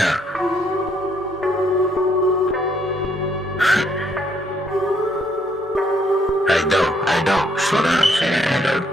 Hey, dope, hey, dope, slow down, say that, hey, dope.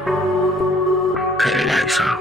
Cut the lights off.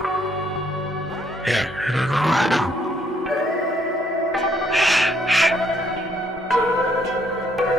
Yeah, here we go right now. Shh, shh.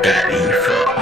That E fuck.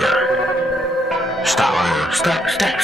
Yeah. Stop, stop. Stop,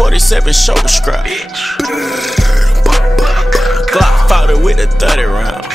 47 shoulder. Bitch. Glock fought it with a 30 round.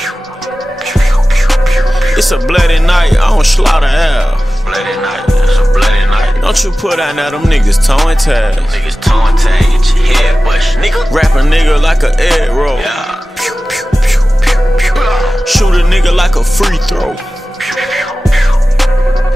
It's a bloody night I on Slaughter Ave. Bloody night. It's a bloody night. Don't you put out now them niggas towing tags. Niggas towing tag, get your head nigga. Rap a nigga like a egg roll. Yeah. Shoot a nigga like a free throw.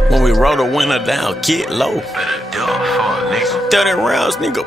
When we roll the winner down, get low. Better do it nigga. 30 rounds, nigga,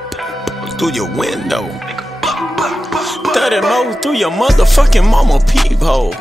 through your window. Nigga, buck, buck, buck, buck. 30 more through your motherfucking mama peephole.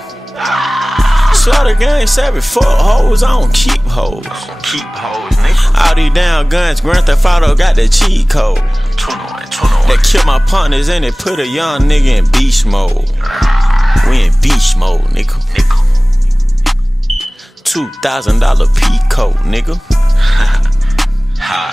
Slaughter gang savage, fuck hoes, I don't keep hoes. Keep hoes, nigga. All these down guns, Grand Theft Auto got the cheat code. 21, 21. They kill my partners and they put a young nigga in beast mode. We in beast mode, nigga. Nigga. Two thousand dollar P code, nigga.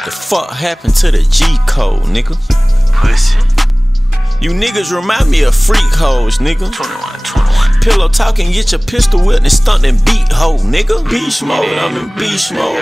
The fuck happened to the G code, nigga? Pussy. You niggas remind me of freak hoes, nigga. 21, 21. Pillow talking, get your pistol whipped and stunt and beat hoe, nigga. Beast mode, I'm in beast mode.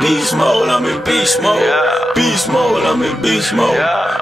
Beast mode, I'm in beast mode. Beast mode, I'm in beast mode.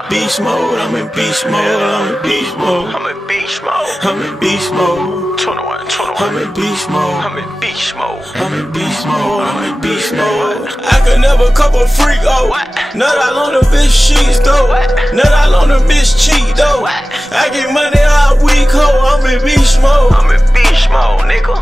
Beast mode, I'm in beast mode. I'm in beast mode. I'm in beast mode. I'm in beast mode. 21, 21. I'm in beast mode. I'm in beast mode. I'm in beast mode. I'm in beast mode. I could never cup a freak, oh. Nut all on the bitch sheets, though. Nut all on the bitch cheat, though. I get money all week, ho. I'm in beast mode. I'm in beast mode, nigga.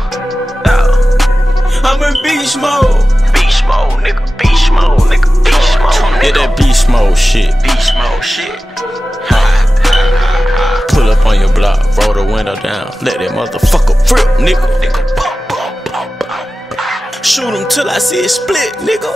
Yeah. I'm in beast mode. Beast mode, nigga. Beast mode, nigga. Beast mode, Get that beast mode shit. Beast mode shit. Pull up on your block, roll the window down. Let that motherfucker flip, nigga. Shoot him till I see it split, nigga.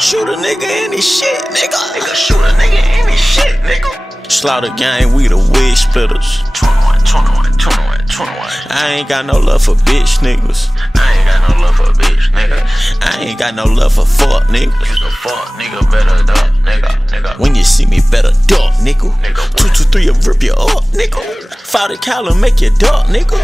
Shoot a nigga in his shit, nigga. Nigga, shoot a nigga in his shit, nigga. Slaughter gang, we the wig splitters. 21, 21, 21, 21. I ain't got no love for bitch niggas. I ain't got no love for bitch, nigga. I ain't got no love for fuck niggas. You the fuck, nigga, better duck, nigga, nigga. When you see me, better duck, nigga. Nigga. Two two three, will rip you up, nigga. Five the collar, make you duck, nigga.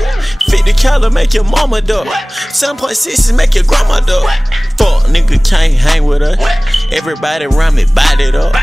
Fifty collar, make your mama duck. Seven point sixes, make your grandma duck. Fuck, nigga, can't hang with us. Everybody around me, bite it up.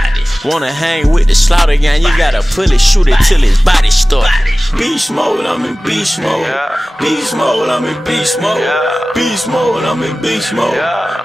Wanna hang with the slaughter gang? You gotta pull it, shoot it till his body stuck. Beast mode, I'm in beast mode. Beast mode, I'm in beast mode. Beast mode, I'm in beast mode.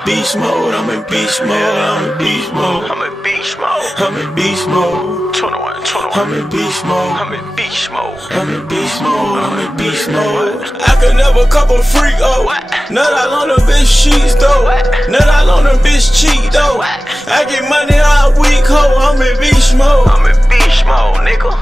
Beast mode, I'm in beast mode. I'm in beast mode. I'm in beast mode. I'm in beast mode. 21, 21. I'm in beast mode. I'm in beast mode. I'm in beast mode. I'm in beast mode. I could never cup a freak, oh. Nut all on the bitch sheets, though. Nut all on the bitch cheat, though. I get money all week, ho. I'm in beast mode. I'm in beast mode, nigga.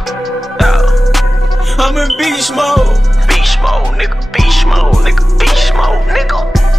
Yeah. I'm in beast mode. Beast mode, nigga. Beast mode, nigga. Beast mode, nigga.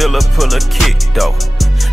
Still a pull a kick though.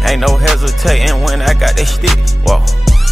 Ain't no hesitating when I got that stick. Whoa.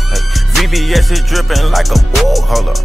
Hey, VVS is dripping like a woo. Hold up.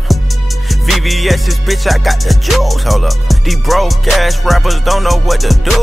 VVS is bitch, I got the jewels. Hold up. These broke ass rappers don't know what to do.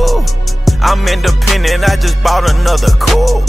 I'm independent, I just bought another cool.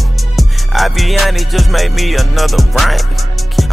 Aviani just made me another rank.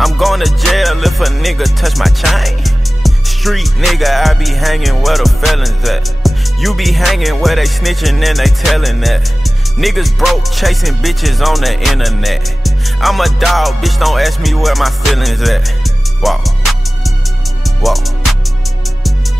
I'm going to jail if a nigga touch my chain. Street nigga, I be hanging where the felons at. You be hanging where they snitching and they telling that. Niggas broke chasing bitches on the internet. I'm a dog, bitch, don't ask me where my feelings at. Wow. Whoa.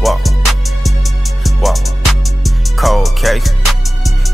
Whoa. Whoa. Cold case.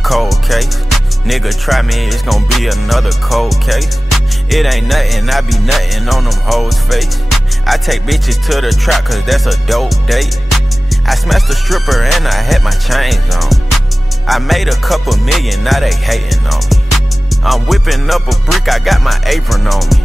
Cold case. Nigga try me, it's gon' be another cold case. It ain't nothing, I be nothing on them hoes' face. I take bitches to the trap cause that's a dope date. I smashed a stripper and I had my chains on. I made a couple million, now they hating on me. I'm whipping up a brick, I got my apron on me.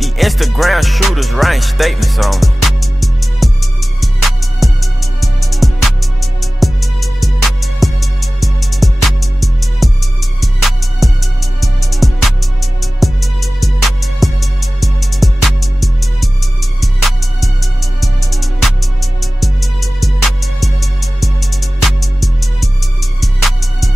The Instagram shooters writing statements on me.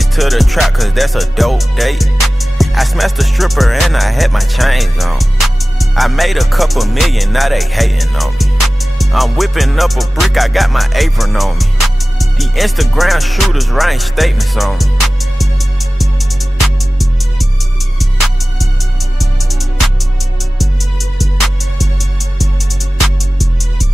Bitches to the trap cause that's a dope date.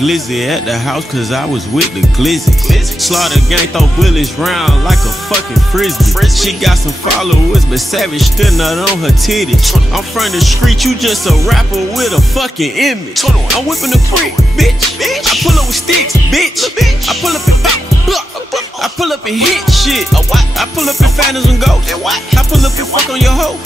Glizzy at the house cause I was with the glizzy. Slaughter gang throw bullets round like a fucking frisbee. She got some followers, but Savage still not on her titty. I'm from the street, you just a rapper with a fucking image. I'm whipping the brick, bitch. I pull up with sticks, bitch. I pull up and pop, I pull up and hit shit. I pull up and phantoms and ghosts. I pull up and fuck on your hoe.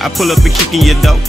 I pull up and kick in your dope.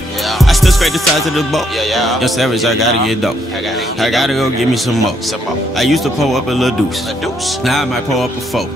I still scrape the sides of the boat. Yo, Savage, I gotta get dope. I gotta go get me some more. I used to pull up a little deuce. Now I might pull up a four.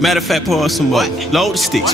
Matter of fact, pull up some more. Load the sticks.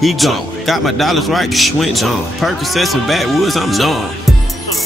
He gone. Got my dollars right. Went on. Percocets and backwoods, I'm numb.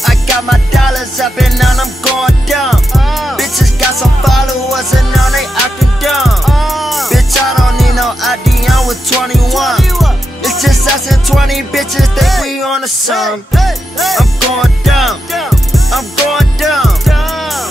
I got my dollars up and now I'm going down. Bitches got some followers and now they acting dumb. Bitch, I don't need no ID, I'm with 21. It's just us and 20 bitches think we on the song. I'm going down. I'm going down.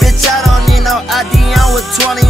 Bitch, I don't need no ID, I'm with 21.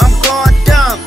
I'm going down.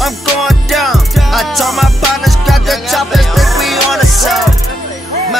I'm going down. I told my partners, grab the choppers,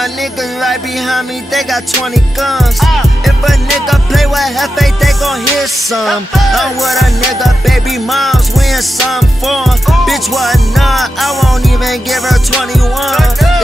My niggas right behind me, they got 20 guns. If a nigga play with Hefe, they gon' hit some. I'm with a nigga, baby moms, win in some form. Bitch, what nah, I won't even give her 21.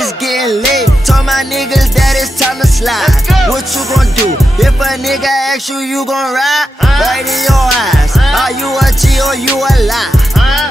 It's getting late, told my niggas that it's time to slide. What you gon' do? If a nigga asks you, you gon' ride? Right in your eyes. Are you a G or you a lie?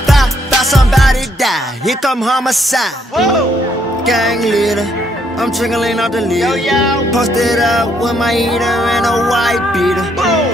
Bye, bye, somebody die. Here come homicide. Gang leader. I'm trickling out the leader. Posted up with my heater and a white beater.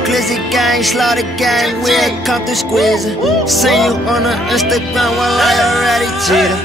Glizzy gang, slaughter gang, we'll come through squeezing. See you on the Instagram while I already cheated.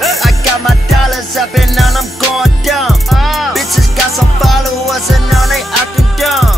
I got my dollars up and now I'm going down. Bitches got some followers and now they acting dumb.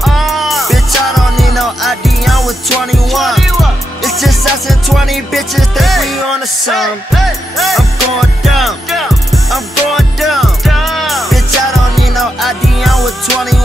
Bitch, I don't need no ID, I'm with 21 It's just us and 20 bitches think hey, we on the sum. Hey, hey, I'm going down. down. I'm going 20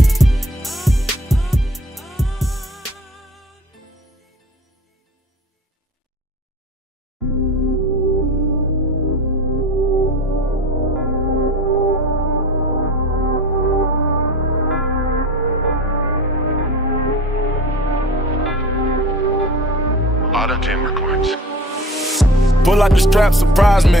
Pull out the strap, surprise me.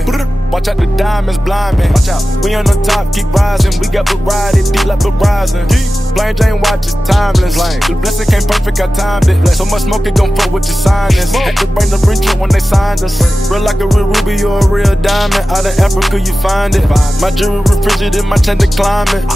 Watch out the diamonds, blind me. Watch out. We on the top, keep rising. We got variety, deep like Verizon. Plain Jane watch is timeless. The blessing came perfect, I timed it. So much smoke, it gon' fuck with your sinus. Had to bring the rich when they signed us. Real like a real ruby or a real diamond. Out of Africa, you find it. My jewelry refrigerated, my tent to climate.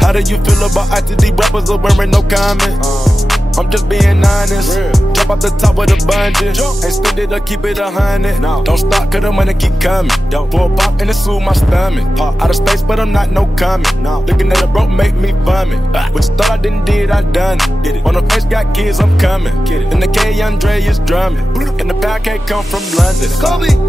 How do you feel about these rappers are wearing no comment? Uh. I'm just being honest. Jump off the top with a bungee. Ain't spend it or keep it a hundred. Don't stop, cause the money keep coming. Don't pour a pop and it soothe my stomach. Pop out of space, but I'm not no coming. Looking at a broke make me vomit. What you thought I didn't did, I done it. Did it. On the face, got kids, I'm coming. And the K Andre is drumming. And the pound cake come from London. Kobe,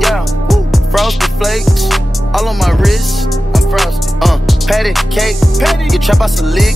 yeah. Woo. Frosted flakes, all on my wrist. I'm frosted. Uh, patty cake, patty. You trap out a lick,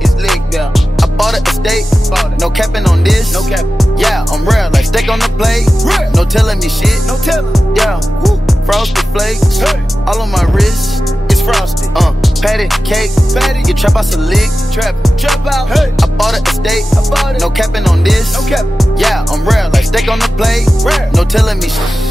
it's lick, yeah. I bought a estate, bought it. no capping on this. No cap. Yeah, I'm real, like steak on the plate. Real. No telling me shit. No telling. Yeah. Woo. Frosted flakes, hey. all on my wrist. It's frosted. Uh, patty cake, patty. You trap out some lick, trap, trap out. Hey. I bought a estate, I bought it. No capping on this. No cap. Yeah, I'm real, like steak on the plate. Real. No telling me shit.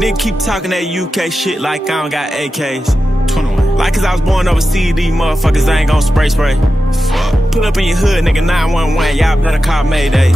Nigga keep talking that UK shit like I don't got AKs. 21. Like cause I was born overseas, these motherfuckers ain't gon' spray spray. Fuck. Pull up in your hood, nigga, 911, y'all better call Mayday.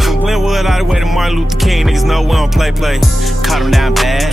From Glenwood all the way to Martin Luther King, niggas know we don't play play. Caught him down bad.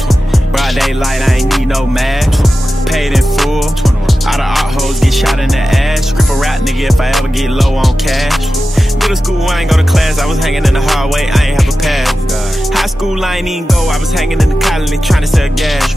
Broad daylight, I ain't need no mask. Paid in full. All the art hoes get shot in the ass. Script a rap nigga if I ever get low on cash. Middle school, I ain't go to class. I was hanging in the hallway, I ain't have a pass. High school, I ain't even go. I was hanging in the colony trying to sell gas.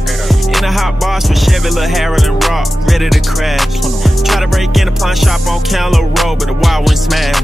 In a hot boss with Chevy, Lil Harold and Rock, ready to crash. Try to break in a pawn shop on Candler Road, but the wall went smash.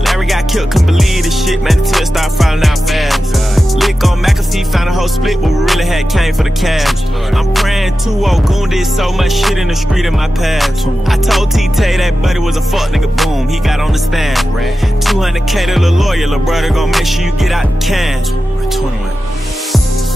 Larry got killed, couldn't believe this shit, man. The tears start falling out fast. Lick on McAfee, found a whole split, but we really had came for the cash. I'm praying 2 Goon did so much shit in the street in my past. I told T-Tay that buddy was a fuck nigga, boom, he got on the stand. 200k to the lawyer, little brother gon' make sure you get out the can. 21.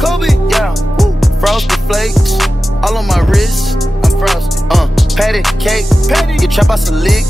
Kobe, yeah. Woo. Frosted flakes, all on my wrist. I'm. Uh, patty cake, patty. You trap out a lick,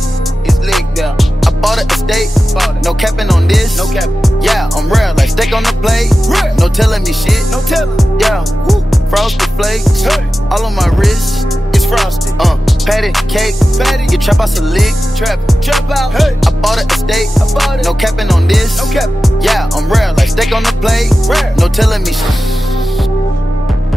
it's lick, yeah. I bought a estate, bought it. no capping on this. No cap. Yeah, I'm real, like steak on the plate. Real. No telling me shit. No telling. Yeah. Woo. Frosted flakes, hey. all on my wrist. It's frosted. Uh, patty cake, patty. You trap out a lick, trap, trap out. Hey. I bought a estate, I bought it. No capping on this. No cap. Yeah, I'm real, like steak on the plate. Real. No telling me shit.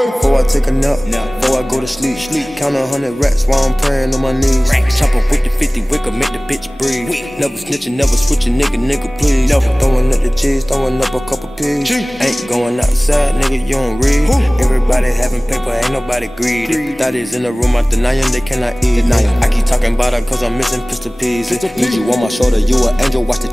Before I take a nap, before I go to sleep, sleep. Count a hundred racks while I'm praying on my knees. Chop up with the 50 wicker, make the bitch breathe. Never snitching, never switching, nigga, nigga, please. Never. Throwing up the cheese, throwing up a couple peas. Ain't going outside, nigga, you don't read. Everybody having paper, ain't nobody greedy. Thotties in the room, I denying they cannot eat. I keep talking about her cause I'm missing pistol peas. Need you on my shoulder, you an angel, watch the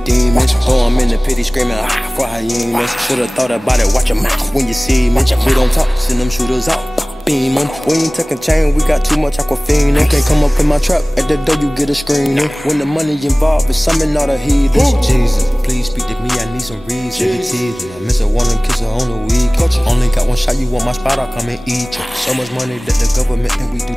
demons. Oh, I'm in the pity screaming, ah, for hyenas. Should've thought about it, watch your mouth when you see me. We don't talk, send them shooters out. Beam 'em. We ain't taking chain, we got too much aquafina. You can't come up in my trap, at the door you get a screening. When the money involved, it's summon all the heathens. Jesus, please speak to me, I need some reason. Teasing, I miss her, wanna kiss her on the week. Only got one shot, you want my spot, I'll come and eat you. So much money that the government think we do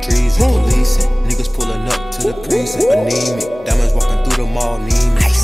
treason. Policing, niggas pulling up to the precinct, anemic. Diamonds walking mall, need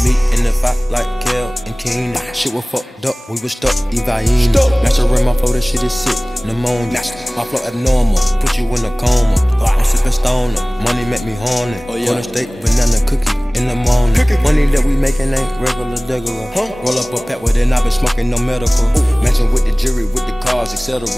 me. In the fight like Kel and Kenan. Shit was fucked up, we was stuck, Evaine. In my flow, that shit is sick, pneumonia. My flow abnormal, put you in a coma. I'm sipping stoner, money make me horny. Oh, yeah. steak, banana cookie in the morning. Money that we making ain't regular, regular. Roll up a pack with it, I been smoking no medical. Matching with the jury, with the cars, etc.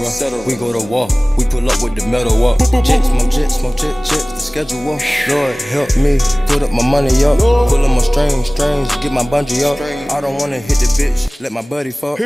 We go to war, we pull up with the metal up. Jet, smoke jet, smoke jet, jet, the schedule up. Lord, help me, put up my money up. Pull up my strings, strings, get my bungee up. I don't wanna hit the bitch, let my buddy fuck.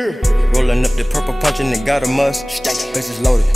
Rolling up the purple punching, it got a must. Faces loaded,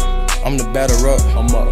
I'm the batter up.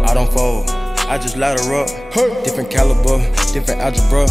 I don't fold. I just ladder up. Different caliber, different algebra.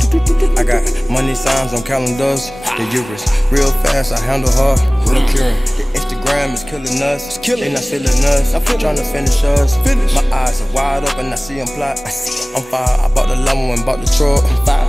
I got money signs on calendars. The Euros, real fast, I handle her. Real curing. The Instagram is killing us. It's killing. They not feeling us. I'm trying to finish us. My eyes are wide open, I see them plot. I see. I'm fire. I bought the limo and bought the truck.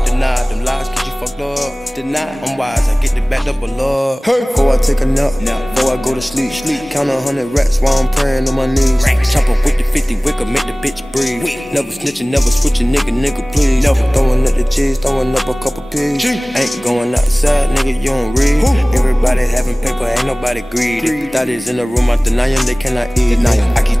Deny them lies, cause you fucked up. Deny. I'm wise, I get the back up a lot. Before I take a nap, now before I go to sleep. Sleep, count a hundred rats while I'm praying on my knees. Chop up with the 50 wicker, make the bitch breathe. Never snitching, never switching, nigga, nigga, please. Never throwing up the cheese, throwing up a couple pigs. Ain't going outside, nigga, you don't read. Everybody having paper, ain't nobody greedy. Thought is in the room, I deny them, they cannot eat. I keep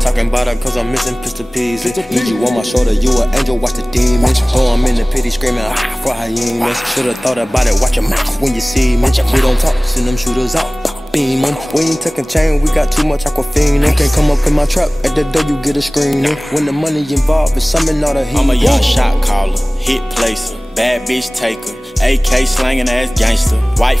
talking about her cause I'm missing pistol pieces. Need you on my shoulder, you an angel, watch the demons. Oh, I'm in the pity screaming, ah, for hyenas. Should've thought about it, watch your mouth when you see me. We don't talk, send them shooters out beam 'em. We ain't taking chain, we got too much aquafina. Can't come up in my trap, at the door you get a screening. When the money involved, it's summon all the heat. I'm a young shot caller, hit placer, bad bitch taker, AK slanging ass gangster, white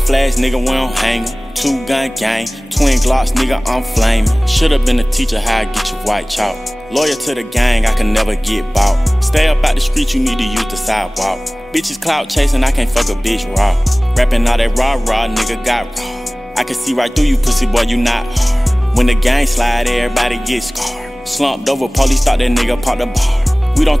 flash nigga we don't hang Two gun gang, twin glocks, nigga, I'm flaming. Should've been a teacher, how I get your white chalk. Loyal to the gang, I can never get bought. Stay up out the street, you need to use the sidewalk. Bitches clout chasing, I can't fuck a bitch raw. Rapping all that raw, raw, nigga got raw. I can see right through you, pussy boy, you not hard. When the gang slide, everybody gets scarred. Slumped over, police thought that nigga popped the bar. We don't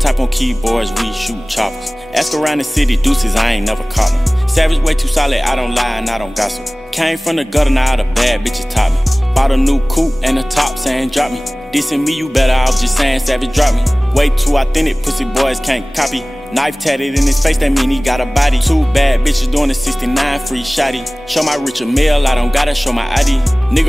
type on keyboards, we shoot choppers. Ask around the city, deuces, I ain't never caught them. Savage way too solid, I don't lie and I don't gossip. Came from the gutter, now the bad bitches taught me. Bought a new coupe and a top saying drop me. Dissing me, you better, was just saying savage drop me. Way too authentic, pussy boys can't copy. Knife tatted in his face, that mean he got a body. Two bad bitches doing a 69 free shotty. Show my Richard Mille, I don't gotta show my ID. Nigga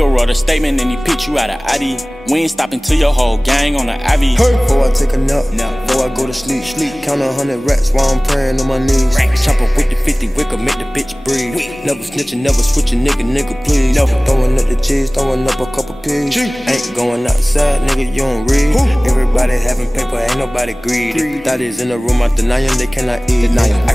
wrote a statement and he picked you out of ID. We ain't stopping till your whole gang on the Ivy. Hey. Before I take a nap, nap. before I go to sleep, sleep. Count a hundred rats while I'm praying on my knees. Chop up with the 50 wicker, make the bitch breathe. Never snitching, never switching, nigga, nigga, please. Never throwing up the cheese, throwing up a couple pigs. Ain't going outside, nigga, you don't read. Everybody having paper, ain't nobody greedy. Thought is in the room, I deny them, they cannot eat. I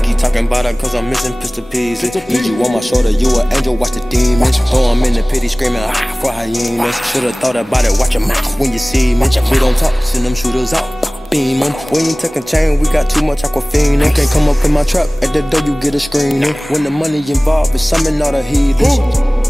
keep talking about her cause I'm missing pistol pieces. Need you on my shoulder, you an angel, watch the demons. Oh, I'm in the pity screaming, ah, for hyenas. Should've thought about it, watch your mouth when you see me. We don't talk, send them shooters out. Beam. We ain't taking chain, we got too much aquafina. Can't come up in my trap, at the door you get a screening. When the money involved, it's summon all the heathens.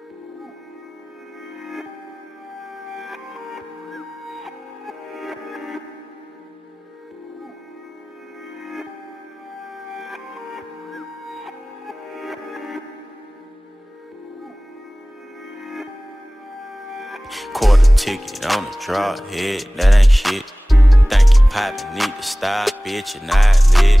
Draw head, that ain't shit. Think you poppin', need to stop, bitch, and I lit.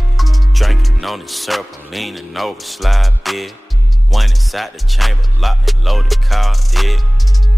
Drinking on the syrup, I'm leaning over, slide, bitch. One inside the chamber, locked and loaded, car, dead.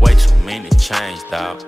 Way too many change, dog.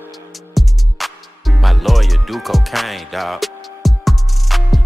My lawyer do cocaine, dog.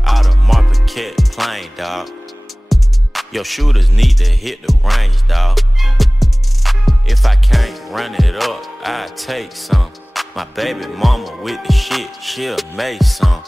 Out of Marpiquette plane, dog. Your shooters need to hit the range, dog. If I can't run it up, I take some. My baby mama with the shit, she'll make some.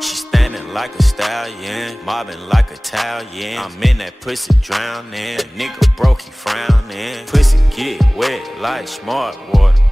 She standing like a stallion, mobbing like a Italian. I'm in that pussy drowning, that nigga broke, he frowning. Pussy get wet like smart water.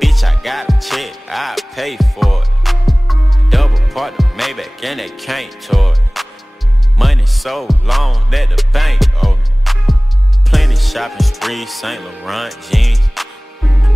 Bitch, I got a check, I pay for it. Double part of Maybach and they can't toy. Money so long that the bank owe me. Plenty shopping spree, St. Laurent jeans.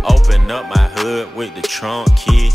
Open up my hood with the trunk key.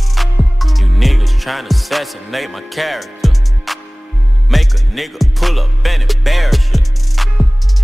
You niggas tryna assassinate my character. Make a nigga pull up and embarrass you.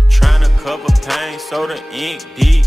Tryna cover pain so the ink deep.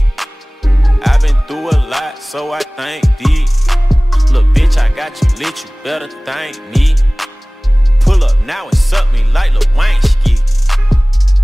I've been through a lot, so I think deep. Look, bitch, I got you lit, you better thank me. Pull up now and suck me like Lil.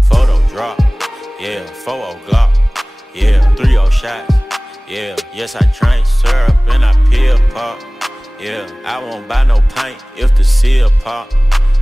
Photo drop, yeah, 4 Glock, yeah, 3 shots, yeah. Yes, I drank syrup and I peel pop, yeah. I won't buy no paint if the seal pop,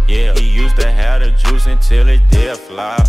yeah. He used to have the juice until it did flop.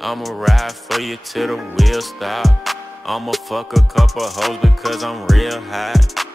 I'ma ride for you till the wheels stop. I'ma fuck a couple hoes because I'm real hot.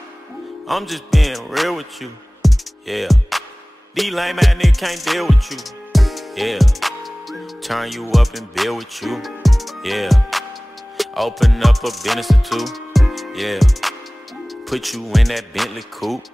I'm just being real with you, yeah. These lame ass niggas can't deal with you. Yeah. Turn you up and build with you. Yeah. Open up a business or two. Yeah. Put you in that Bentley coupe.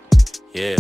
Yeah.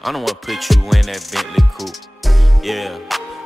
I don't wanna put you in that Bentley coupe. Yeah.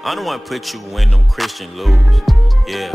I don't wanna put you in them Christian lose. Yeah.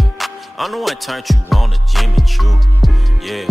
I don't wanna turn you on a Jimmy Choo. Yeah.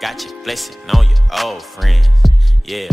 Got you flexing on your old friends. Yeah.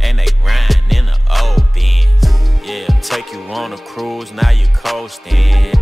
And they riding in the old Benz. Yeah, take you on a cruise, now you coasting.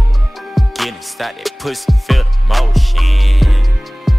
Get inside that pussy, feel the motion.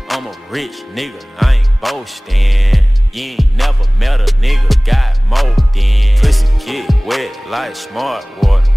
I'm a rich nigga, I ain't boasting. You ain't never met a nigga, got more than. Pussy get wet like smart water.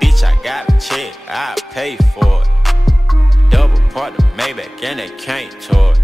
Bitch, I got a check, I pay for it. Double part of Maybach and they can't toy.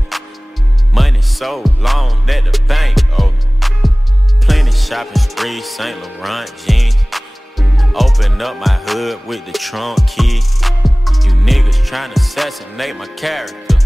Money so long that the bank owe me. Plenty shopping spree, St. Laurent jeans. Open up my hood with the trunk key. Niggas tryna assassinate my character.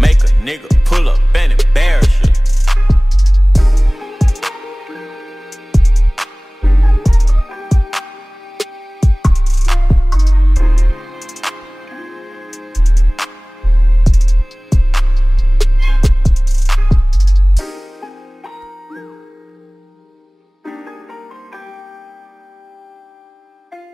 Make a nigga pull up and embarrass you.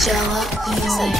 Margella Music.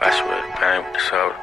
Wash away the pain with the soda.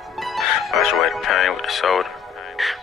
Wash away the pain with the soda.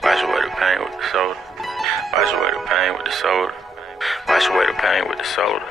Wash away the pain with the soda. Wash away the pain with the soda. Wash away the pain with the soda.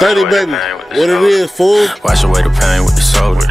30 baby. pain with the What it soda. is, fool? Wash away the pain with the soda.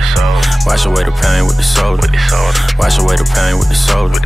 Wash away the pain with the soda. Wash away the pain with the soda.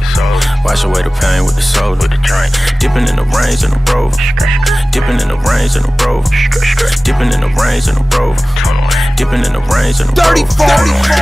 Wash away the pain with the soda. With the drink. Dipping in the rains in the rover. Dipping in the rains in the rover. Dipping in the rains in the rover. Dipping in the rains in the rover.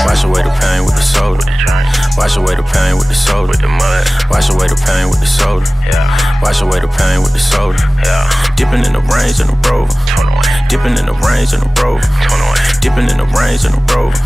Wash away the pain with the soda. Wash away the pain with the soda. With the mud. Wash away the pain with the soda. Wash away the pain with the soda. Dipping in the rains in the rover. Dipping in the rains in the rover. Dipping in the rains in the rover.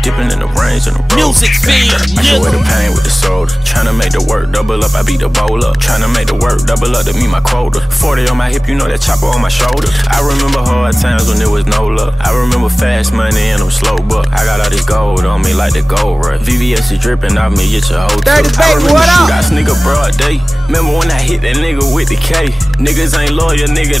Dipping in the rains in the rover. Music fiend, Wash away the pain with the soda. Tryna make the work double up, I beat the bowl up. Tryna make the work double up to meet my quota. 40 on my hip, you know that chopper on my shoulder. I remember hard times when there was no luck. I remember fast money and them slow buck. I got all this gold on me like the gold rush. VVS is dripping off me, get your whole took. I baby, remember what up? shootouts, nigga broad day. Remember when I hit that nigga with the K? Niggas ain't loyal, nigga,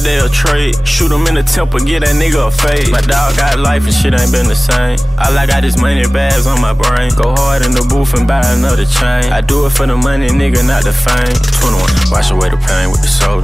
they'll trade. Shoot him in the temple, get that nigga a fade. My dog got life and shit ain't been the same. All I got is money bags on my brain. Go hard in the booth and buy another chain. I do it for the money, nigga, not the fame. 21. Wash away the pain with the soul.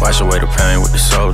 Wash away the pain with the soul.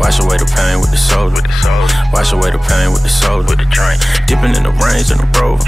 Wash away the pain with the soul. Wash away the pain with the soul. With the drink. Dipping in the rains in the rover.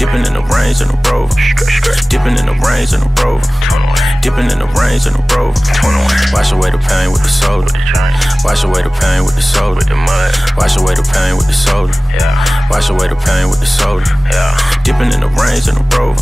Dipping in the rains in the rover. Dipping in the rains in the rover. Dipping in the rains in the rover. Wash away the pain with the soul. Wash away the pain with the soul. With the mud. Wash away the pain with the. Yeah. Wash away the pain with the soda. Yeah. Dipping in the rains in the rover.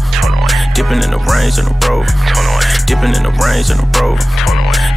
Dipping in the rains in the rover. Dipping in the rains in the rover.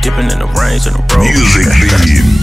Dipping in the rains in the rover. Music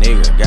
beat.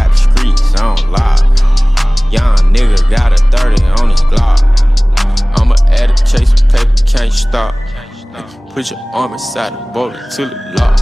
Put your arm inside the bullet till it lock.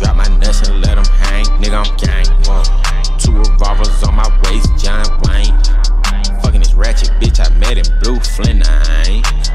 Drop my nuts and let them hang. Nigga, I'm gang. Whoa. Two revolvers on my waist, John Wayne. Fucking this ratchet bitch I met in Blue Flame.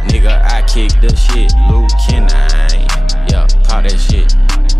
Nigga, I kick the shit, Luke Canine. Talk that shit.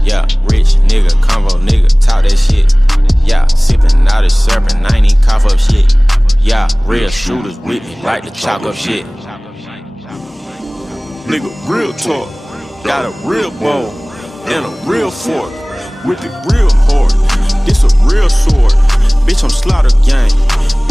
Yeah, rich nigga, convo nigga, talk that shit. Yeah, sippin' out of serpent, I ain't even cough up shit. Yeah, real shooters with me, like the chalk up shit. Nigga, real talk. Got a real bow and a real fork. With it real hard. This a real sword. Bitch, I'm slaughter gang.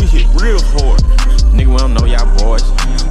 We hit real hard. Nigga, we don't know y'all boys.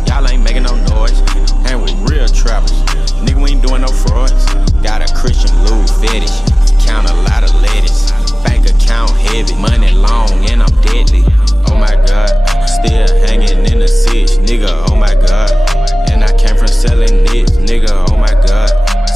Y'all ain't making no noise. Hang with real trappers. Nigga, we ain't doing no frauds. Got a Christian Lou fetish. Count a lot of lettuce. Bank account heavy. Money long and I'm deadly. Oh my god. Still hanging in the six. Nigga, oh my god. And I came from selling nits, nigga, oh my god.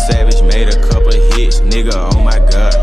Savage made a couple hits, nigga, oh my god.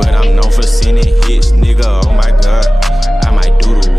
But I'm known for sending hits, nigga, oh my god. I might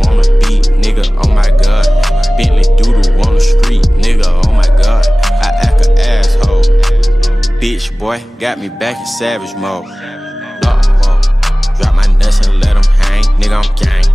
on the nigga, oh my god. Bentley doodle on the street, nigga, oh my god. I act a asshole. Bitch, boy, got me back in savage mode. Uh, whoa. Drop my nuts and let them hang, nigga, I'm gang.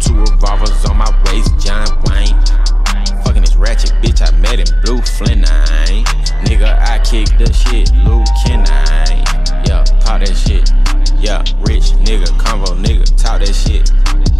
Two revolvers on my waist, John Wayne Fucking this ratchet bitch I met in Blue Flame. Nigga, I kick the shit, Luke Canine. Pop that shit. Yeah, rich nigga, convo nigga, talk that shit.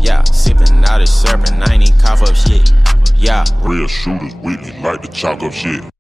Yeah, sippin' out of serpent, I ain't cough up shit. Yeah, real shooters with me like the chalk up shit.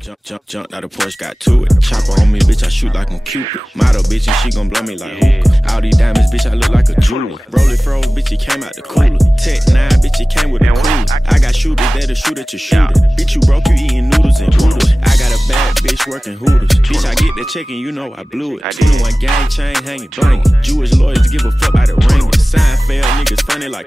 Jump, jump, jumped out the Porsche, got to it. Chopper on me, bitch, I shoot like I'm Cupid. Model, bitch, and she gon' blow me like hookah. All these diamonds, bitch, I look like a jeweler. Roll it froze, bitch, it came out the cooler. Tec 9, bitch, it came with a cooler. I got shooters that'll shoot at your shooter. Bitch, you broke, you eating noodles and noodles. I got a bad bitch working hooters. Bitch, I get the check and you know I blew it. 21 gang chain hanging, banging. Jewish lawyers give a fuck by the ring. Sign Seinfeld niggas funny like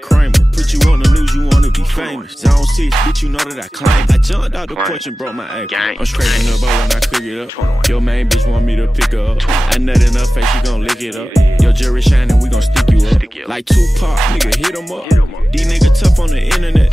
Kramer. Put you on the news, you wanna be famous. Zone 6, bitch, you know that I claim. I jumped out the porch and broke my ankle. I'm scraping the boat when I cook it up. Your main bitch want me to pick her up. I nut in her face, she gon' lick it up. Jury shining, we gon' stick you up. Like Tupac, nigga, hit him up. These niggas tough on the internet.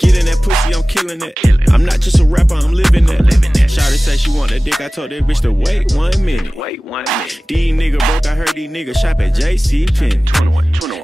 Get in that pussy, I'm killing it. I'm not just a rapper, I'm living that. Shawty say she want that dick, I told that bitch to wait one minute. Wait one minute. These nigga broke, I heard these niggas shop at JC Penney.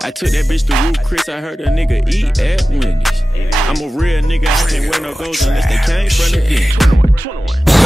I took that bitch to Ruth Chris, I heard a nigga eat at Wendy's. I'm a real nigga, I can't wear no goals unless they came from the den. This is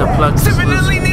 the plug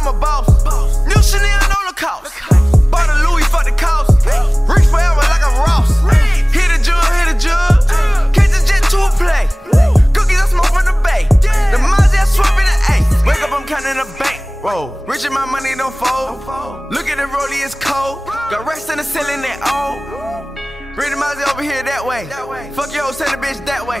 the bank. Whoa, rich and my money don't fold. Look at the rollie, it's cold. Got rest in the ceiling, that old. Bring the Mozzie over here that way. Fuck your send a bitch that way.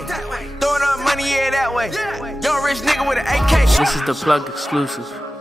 Throwing up money, yeah, that way. Young rich nigga with an AK. This is the plug exclusive.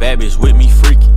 Bad bitch with me freaking.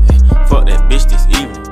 Fuck that bitch this evening.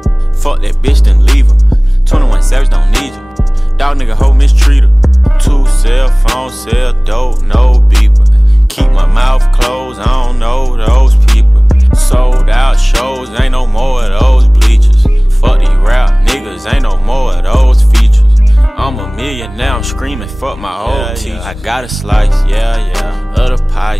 Fuck that bitch, then leave her. 21 Savage don't need you. Dog nigga, hoe mistreat her. Two cell phone, sell dope, no beeper. Keep my mouth closed, I don't know those people. Sold out shows, ain't no more of those bleachers. Fuck these rap niggas, ain't no more of those features. I'm a million now, I'm screaming, fuck my old yeah, yeah. I got a slice, yeah, yeah. Of the pie,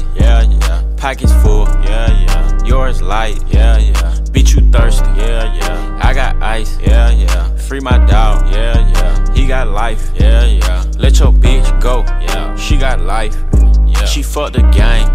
yeah, yeah. Pockets full, yeah, yeah. Yours light, yeah, yeah. Beat you thirsty, yeah, yeah. I got ice, yeah, yeah. Free my dog, yeah, yeah. He got life, yeah, yeah. Let your bitch go, yeah. She got life, yeah. She fucked the gang,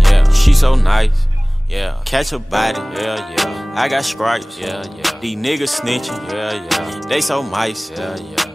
yeah. She so nice. Yeah, catch a body, yeah, yeah. I got stripes, yeah, yeah. These niggas snitching, yeah, yeah. They so mice, yeah, yeah.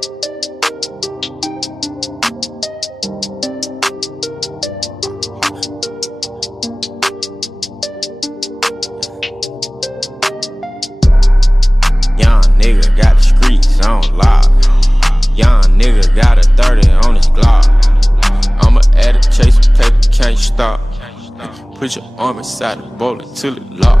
Arm inside the bullet till it lock.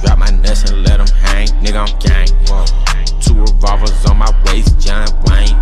Drop my nuts and let them hang, nigga, I'm gang. Whoa. Two revolvers on my waist, John Wayne.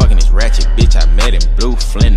Fucking this ratchet bitch I met in Blue Flame,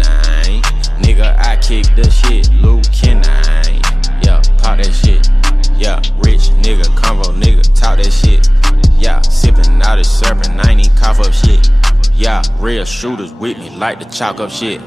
Nigga, I kick the shit, Luke Kenine. Yeah, pop that shit. Yeah, rich nigga, convo nigga, talk that shit. Yeah, sippin' out of serpent, I ain't even cough up shit. Yeah, real shooters with me, like to chalk up shit.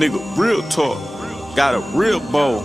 Nigga, real talk. Got a real bow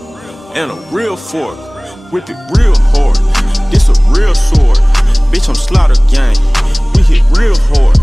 and a real fork. Whip it real hard. This a real sword. Bitch, I'm slaughter gang. We hit real hard.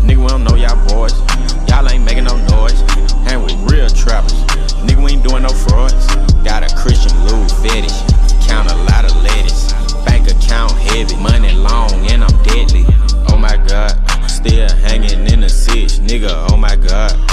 Nigga, we don't know y'all boys. Y'all ain't making no noise. Hang with real trappers. Nigga, we ain't doing no frauds. Got a Christian Lou fetish. Count a lot of lettuce. Bank account heavy. Money long and I'm deadly. Oh my god. Still hanging in the six. Nigga, oh my god.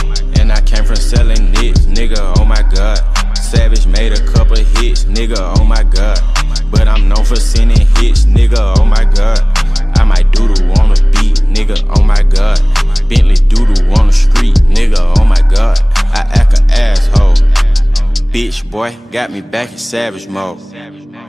And I came from selling nits. Nigga, oh my god. Savage made a couple hits, nigga, oh my god. But I'm known for sending hits, nigga, oh my god. I might doodle on the beat, nigga, oh my god. Bentley doodle on the street, nigga, oh my god. I act an asshole. Bitch, boy, got me back in savage mode.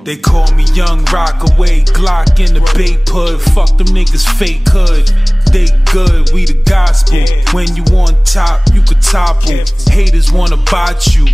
They call me Young Rockaway, Glock in the Bape hood. Fuck them niggas fake hood. They good, we the gospel. When you on top, you could topple. Haters wanna bot you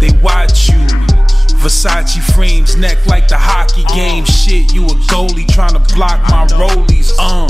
they watch you. Versace frames, neck like the hockey game. Shit, you a goalie trying to block my rollies. Uh,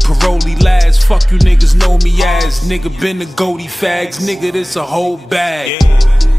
parolee lads, fuck you niggas know me as. Nigga been the goatee fags, nigga, this a whole bag.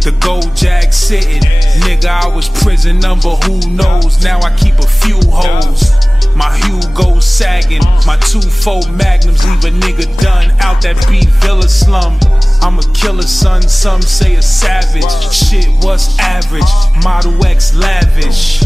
The gold jag sitting, nigga, I was prison number, who knows? Now I keep a few hoes. My Hugo sagging, my two fold magnums leave a nigga done out that beat villa slum. I'm a killer, son, some say a savage. Shit, what's average? Model X lavish.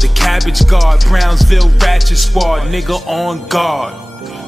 The Cabbage Guard, Brownsville Ratchet Squad, nigga on guard.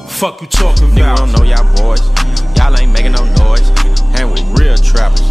Fuck you talking about? Nigga, don't know y'all boys. Y'all ain't making no noise. Hang with real trappers.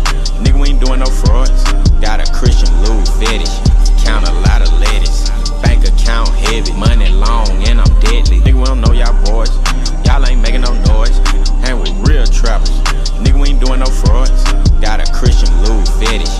Nigga, we ain't doing no frauds. Got a Christian Louis fetish. Count a lot of lettuce. Bank account heavy. Money long and I'm deadly. Nigga, we don't know y'all boys. Y'all ain't making no noise. Hang with real trappers. Nigga, we ain't doing no frauds. Got a Christian Louis fetish.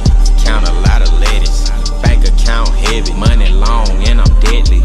Count a lot of lettuce. Bank account heavy. Money long and I'm deadly.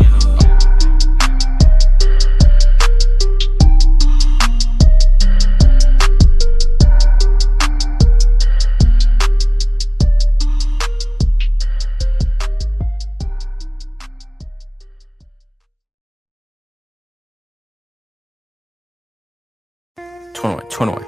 Tournoi.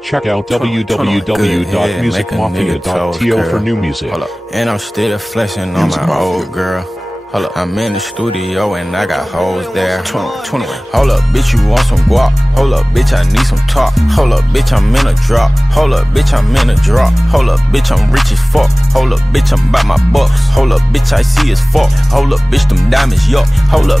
Check out www.musicmafia.to for new music. And I'm still flexing on my old girl. Hold up, I'm in the studio and I got hoes there. 21, 21. Hold up, bitch, you want some guap? Hold up, bitch, I need some talk. Hold up, bitch, I'm in a drop. Hold up, bitch, I'm in a drop. Hold up, bitch, I'm rich as fuck. Hold up, bitch, I'm by my bucks. Hold up, bitch, I see as fuck. Hold up, bitch, them diamonds, yo. Hold up,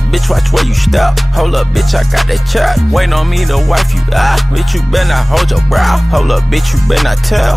bitch, watch where you stop. Hold up, bitch, I got that chat. Wait on me to wife you. Ah, bitch, you better not hold your brow. Hold up, bitch, you better not tell.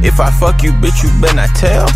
If I fuck you, bitch, you better not tell.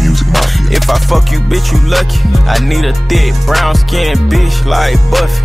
Music. If I fuck you, bitch, you lucky. I need a thick, brown skinned bitch like Buffy.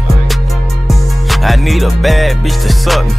I need a bad bitch to suck me.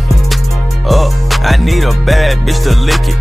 Up. I need a bad bitch to lick it.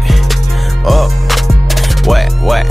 Oh, up. What, what?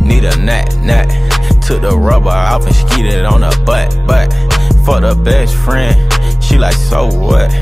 Need a nat, nat. Took the rubber off and skeeted on her butt, butt. For the best friend. She like, so what?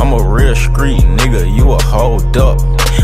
I'm a real street nigga, you a hold up.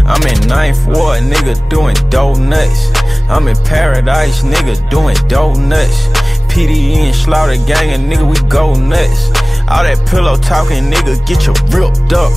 I'm in ninth ward, nigga, doing donuts. I'm in paradise, nigga, doing donuts. PDE and Slaughter Gang, and nigga, we go nuts. All that pillow talking, nigga, get you ripped up.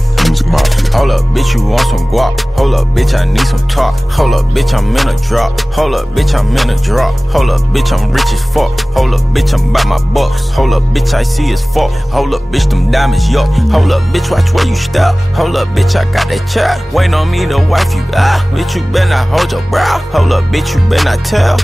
Hold up, bitch, you want some guap? Hold up, bitch, I need some talk. Hold up, bitch, I'm in a drop. Hold up, bitch, I'm in a drop. Hold up, bitch, I'm rich as fuck. Hold up, bitch, I'm by my bucks. Hold up, bitch, I see as fuck. Hold up, bitch, them diamonds, yo. Hold up, bitch, watch where you step. Hold up, bitch, I got that chat. Wait on me to wife you. Ah, bitch, you better not hold your brow. Hold up, bitch, you better not tell.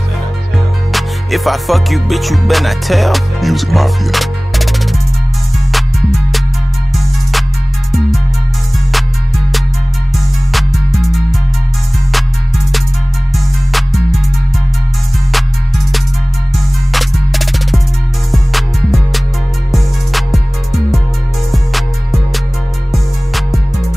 If I fuck you, bitch, you better not tell. Music Mafia.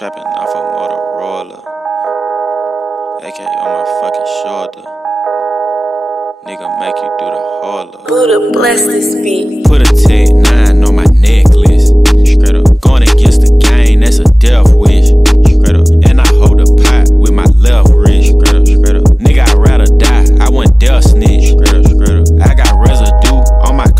Trapping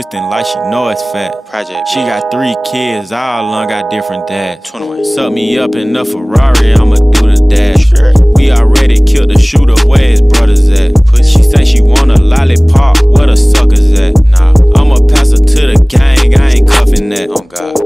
twisting like she know it's fat. Project. She got three kids, all along got different dads. Suck me up in the Ferrari, I'ma do the dash. We already killed the shooter, where his brothers at? She say she want a lollipop, where the suckers at? Nah, I'ma pass her to the gang, I ain't cuffing that. Oh God.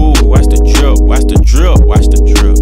Ooh, watch the drip, watch the drip, watch the drip.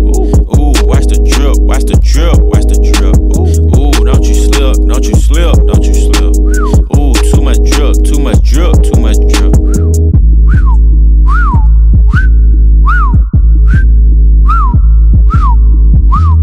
Ooh, watch the drip, watch the drip, watch the drip. Ooh, ooh, don't you slip, don't you slip, don't you slip. Ooh, much drip, too much drip, too much drip.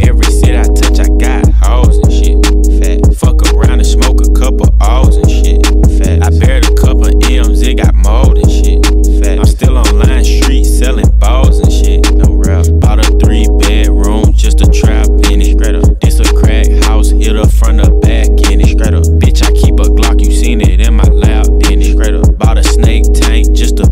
Every city I touch, I got hoes and shit. Fat. Fuck around and smoke a couple O's and shit. Fat. I buried a couple M's, it got mold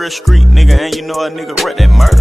real street, nigga, and you know a nigga wreck that murder.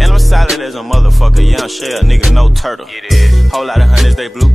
And I'm solid as a motherfucker, young shell, nigga, no turtle. Whole lot of hundreds, they blue.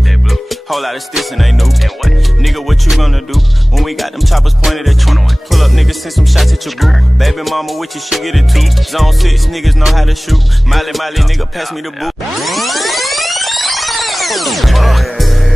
Whole lot of sticks and they new. Nigga, what you gonna do when we got them choppers pointed at you? Pull up, nigga, send some shots at your boo. Baby mama with you, she get it too. Zone 6, niggas know how to shoot. Miley, Miley, nigga, pass me the boot.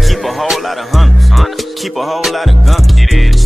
Keep a whole lot of hunters. Keep a whole lot of guns.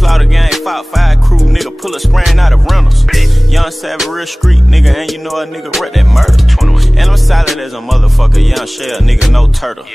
Slaughter gang, fought five crew, nigga, pull a spraying out of rentals. Young savage, real street, nigga, and you know a nigga wreck that murder. And I'm solid as a motherfucker, young shell, nigga, no turtle.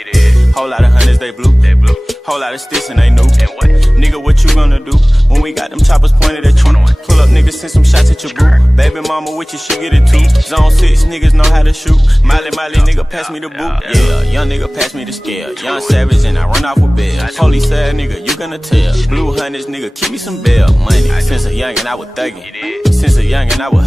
Whole lot of hunters, they blue. They blue. Whole lot of sticks and they new. Nigga, what you gonna do when we got them choppers pointed at you? Pull up, nigga, send some shots at your boo. Baby mama with you, she get it too. Zone 6, niggas know how to shoot. Miley, Miley, nigga, pass me the boot. Yeah, young nigga, pass me the scale. Young savage and I run off with bells. Holy sad nigga, you gonna tell. Blue hunters, nigga, keep me some bail money. Since a youngin', I was thuggin'. Since a youngin', and I was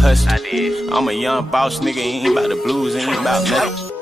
hustlin'. I'm a young boss nigga, ain't about the blues, ain't about now.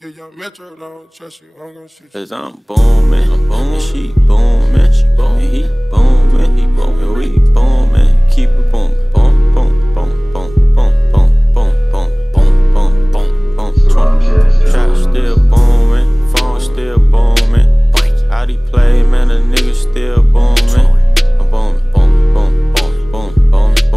Yeah, young Metro don't trust you. I'm gonna shoot you. Cause I'm booming, I'm booming, she booming,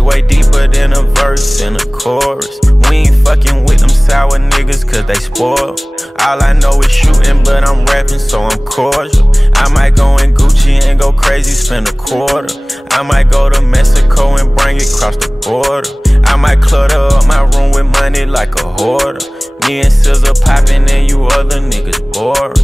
Way deeper than a verse and a chorus. We ain't fucking with them sour niggas cause they spoil. All I know is shooting, but I'm rapping, so I'm cordial. I might go in Gucci and go crazy, spend a quarter. I might go to Mexico and bring it across the border. I might clutter up my room with money like a hoarder. Me and SZA popping and you other niggas boring.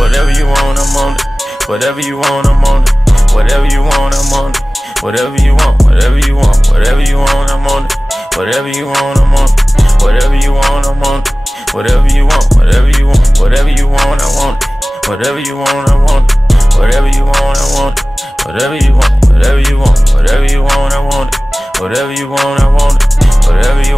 Whatever you want, I'm on it. Whatever you want, I'm on it. Whatever you want, I'm on it. Whatever you want, whatever you want, whatever you want, I'm on it. Whatever you want, I'm on it. Whatever you want, I'm on it. Whatever you want, whatever you want, whatever you want, I want it. Whatever you want, I want it. Whatever you want, I want it. Whatever you want, whatever you want, whatever you want, I want it. Whatever you want, I want it. Whatever you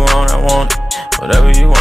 want, I want it. Whatever you want,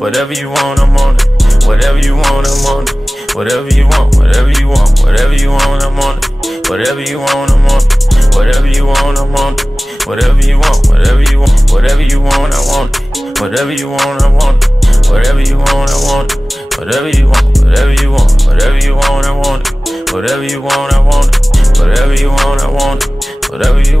Whatever you want, I'm on it. Whatever you want, I'm on it. Whatever you want, whatever you want, whatever you want, I'm on it. Whatever you want, I'm on it. Whatever you want, I'm on it. Whatever you want, whatever you want, whatever you want, I want it. Whatever you want, I want it. Whatever you want, I want it. Whatever you want, whatever you want, whatever you want, I want it. Whatever you want, I want it. Whatever you want, I want it. Whatever you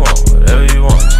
want, whatever you want.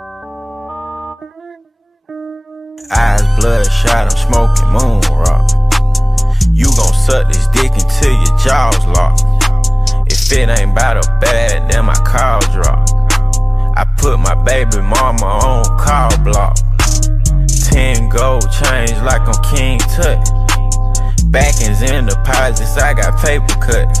Paper cuts.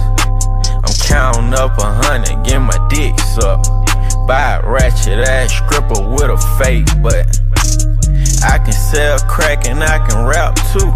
I'm counting up a hundred, get my dick sucked. Buy a ratchet ass stripper with a fake butt. I can sell crack and I can rap too.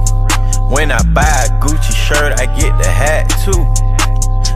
When I buy a Gucci shirt, I get the hat too.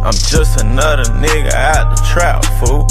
I'm just another nigga out the trap, fool.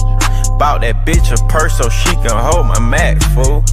Bought that bitch a purse so she can hold my Mac, fool.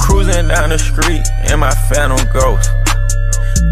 Cruising down the street in my Phantom Ghost.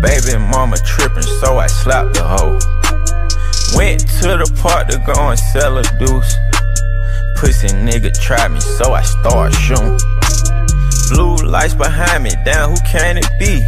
Baby mama tripping, so I slapped the hoe. Went to the park to go and sell a deuce. Pussy nigga tried me, so I start shooting. Blue lights behind me, damn, who can it be?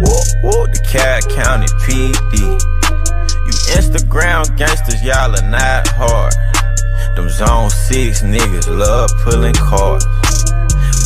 Whoop, whoop, the Cat County PD. You Instagram gangsters, y'all are not hard. Them zone six niggas love pulling cars.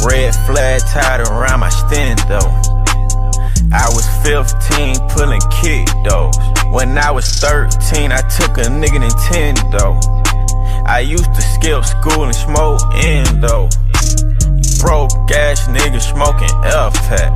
Red flag tied around my stendo. I was 15 pulling kick doors. When I was 13, I took a nigga Nintendo. I used to skip school and smoke endo. Broke ass nigga smoking F-Pack.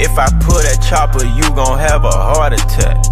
If I pull that chopper, you gon' have a heart attack.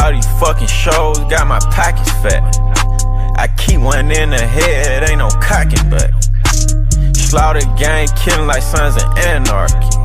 All these fucking shows got my pockets fat. I keep one in the head, ain't no cocking back. Slaughter gang killing like sons of anarchy.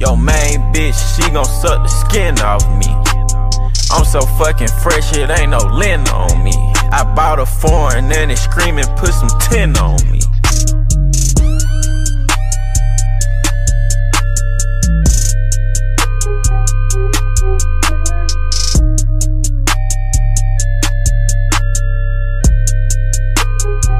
Yo, main bitch, she gon' suck the skin off me. I'm so fucking fresh, it ain't no lint on me. I bought a foreign and they screaming, put some tin on me.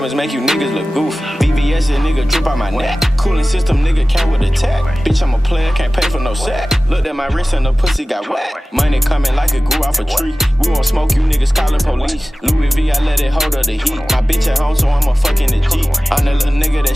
Diamonds make you niggas look goofy. VVS, a nigga drip out my neck. Cooling system, nigga came with a Tec. Bitch, I'm a player, can't pay for no sack. Looked at my wrist and the pussy got wet. Money coming like it grew off a tree. We won't smoke you niggas calling police. Louis V, I let it hold up the heat. My bitch at home, so I'm a fucking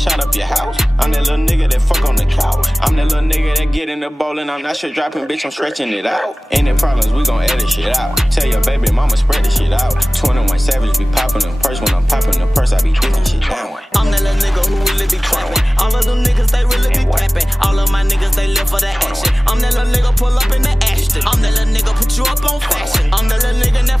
shot up your house. I'm that little nigga that fuck on the couch. I'm that little nigga that get in the bowl and I'm not shit dropping, bitch, I'm stretching it out. Any problems, we gon' edit shit out. Tell your baby mama spread the shit out. 21 Savage be popping the purse when I'm popping the purse, I be kicking shit down. I'm that little nigga who really be trapping. All of them niggas, they really be capping. All of my niggas, they live for the action. I'm that little nigga pull up in the Aston. I'm that little nigga put you up on fashion. I'm that little nigga that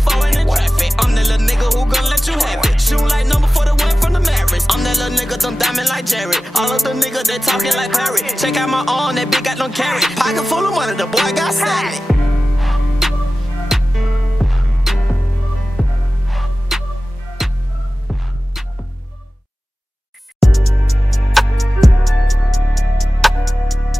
fall in the traffic. I'm that little nigga who gon' let you have it. Shoot like number four, the the Mavericks. I'm that little nigga, them diamond like Jerry. All of them niggas, they talking like Barry. Check out my arm, that bitch got no carry. Pocket full of money, the boy got savage.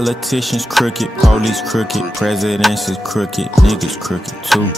Politicians crooked, police crooked, presidents is crooked, niggas crooked too.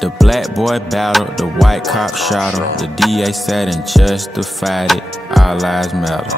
The black boy battled, the white cop shot him, the DA sat and justified it, Our lives matter.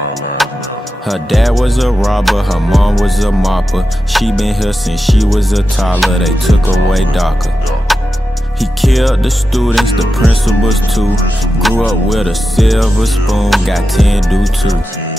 Her dad was a robber, her mom was a mopper. She been here since she was a toddler, they took away DACA. He killed the students, the principals too. Grew up with a silver spoon, got 10 due too.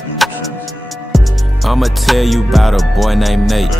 I'ma tell you about a boy named Nate.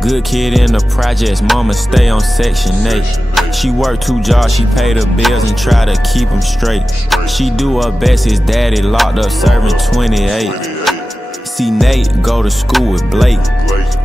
Good kid in the projects, mama stay on section 8. She worked two jobs, she paid her bills and try to keep them straight. She do her best, his daddy locked up serving 28. See Nate go to school with Blake.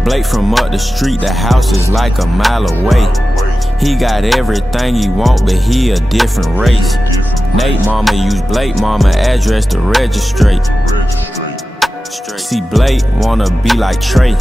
Blake from up the street, the house is like a mile away. He got everything he want, but he a different race. Nate mama use Blake mama address to registrate. See Blake wanna be like Trey.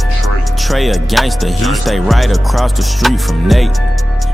Trey a gangster, he stay right across the street from Nate.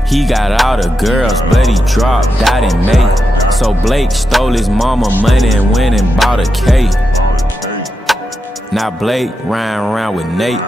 He got all the girls, but he dropped out in May. So Blake stole his mama money and went and bought a K. Now Blake riding around with Nate.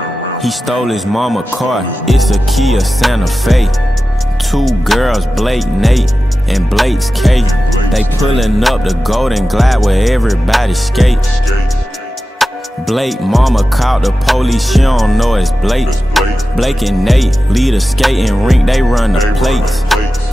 He stole his mama car, it's a Kia Santa Fe. Two girls, Blake, Nate, and Blake's K. They pulling up the Golden Glide where everybody skate. Blake, mama called the police, she don't know it's Blake. Blake and Nate lead a skating rink, they run the plates.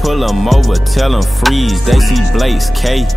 Pull them over, tell them freeze, they see Blake's K.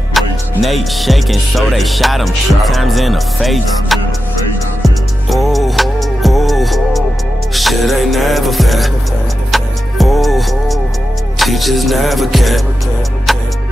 Nate shaking, so they shot him two times in the face. Oh, oh, shit ain't never fair. Oh, teachers never care.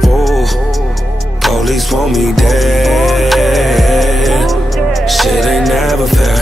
Oh, police want me dead. Shit ain't never fair.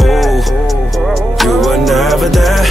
Oh, you were never there.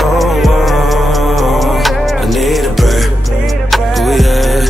Oh, oh, I need a prayer. Oh yeah,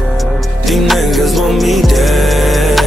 these niggas want me dead.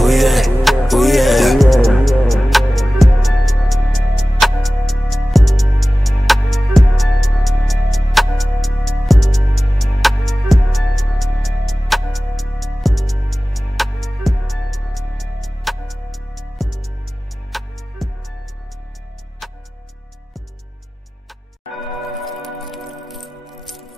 Oh yeah, oh yeah.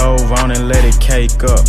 Stove on and let it cake up.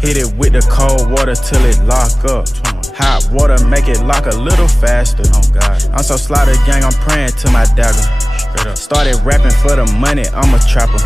Hit it with the cold water till it lock up. Hot water make it lock a little faster. Oh God. I'm so slaughter gang, I'm praying to my dagger. Started rapping for the money, I'm a trapper.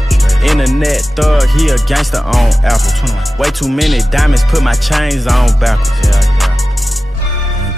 Internet thug, he a gangster on Apple. Way too many diamonds, put my chains on backwards. Yeah, yeah.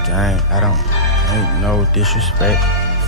Gang, I don't, ain't no disrespect.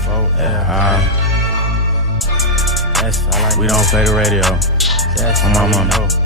For uh, That's all I We don't play the radio. That's my mama.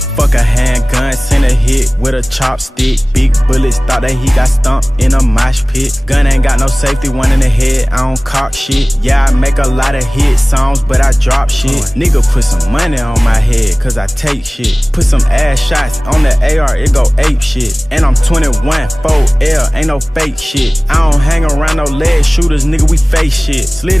Fuck a handgun, send a hit with a chopstick. Big bullets, thought that he got stumped in a mosh pit. Gun ain't got no safety, one in the head, I don't cock shit. Yeah, I make a lot of hit songs, but I drop shit. Nigga put some money on my head, cause I take shit. Put some ass shots on the AR, it go ape shit. And I'm 21, 4L, ain't no fake shit. I don't hang around no lead shooters, nigga, we face shit. Slid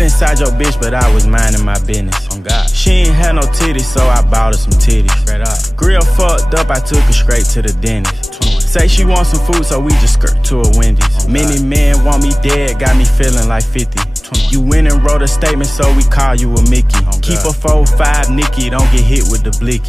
inside your bitch, but I was minding my business. On God. She ain't had no titties, so I bought her some titties. Straight up. Grill fucked up, I took her straight to the dentist. Say she wants some food, so we just skirt to a Wendy's. Oh, Many men want me dead, got me feeling like 50. You went and wrote a statement, so we call you a Mickey. Keep a 4-5 Nicky, don't get hit with the blicky.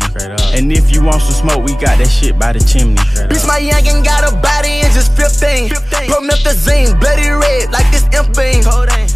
And if you want some smoke, we got that shit by the chimney. Bitch, my youngin' got a body and just 15. Promethazine, bloody red, like this imp beam.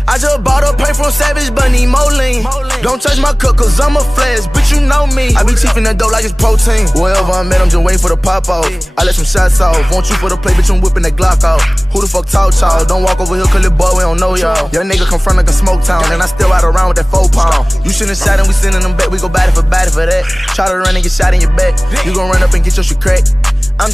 I just bought a paint from Savage Bunny, Moline. Don't touch my cook, cause I'm a flash, bitch, you know me. I be chiefin' the dough like it's protein. Wherever I'm at, I'm just waiting for the pop off. I let some shots off. Want you for the play, bitch, I'm whipping that Glock off. Who the fuck talk y'all? Don't walk over here, cause it boy, we don't know y'all. Young nigga come from like a smoke town, and I still ride around with that four pound. You shouldn't shot and we sending them back, we go body for body for that. Try to run and get shot in your back. You gon' run up and get your shit cracked. I'm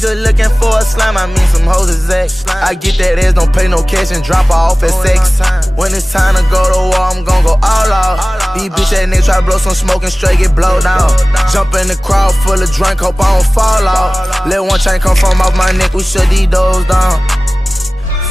just looking for a slime, I mean some hoes is X. I get that ass, don't pay no cash and drop her off at sex. When it's time to go to war, I'm gon' go all out. These bitch ass niggas try to blow some smoke and straight get blow down. Jump in the crowd full of drink, hope I don't fall out. Let one chain come from off my neck, we shut these doors down.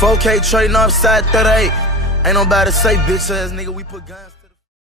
4K trading upside 38. Ain't nobody say bitch ass nigga, we put guns.